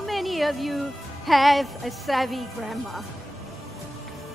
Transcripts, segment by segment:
many of you have a savvy grandma?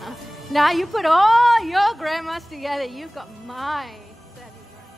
Uh, now you put all your grandmas together, you've got my savvy grandma.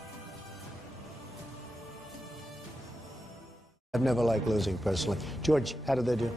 I've never liked losing personally. George, how did they do?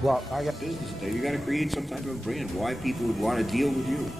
Well, I got business day. You got to create some type of brand. Why people would want to deal with you?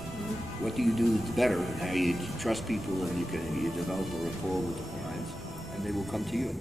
What do you do that's better? And how you trust people and you can you develop a rapport with the clients, and they will come to you.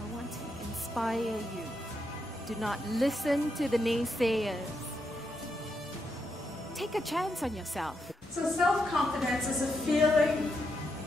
I want to inspire you. Do not listen to the naysayers. Take a chance on yourself. So self-confidence is a feeling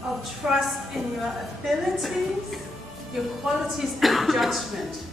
of trust in your abilities, your qualities, and judgment.